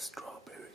strawberry.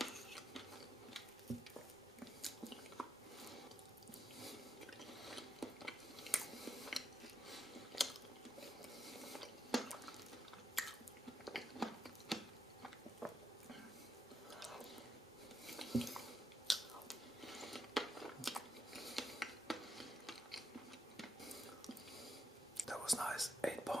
was nice. 8.5.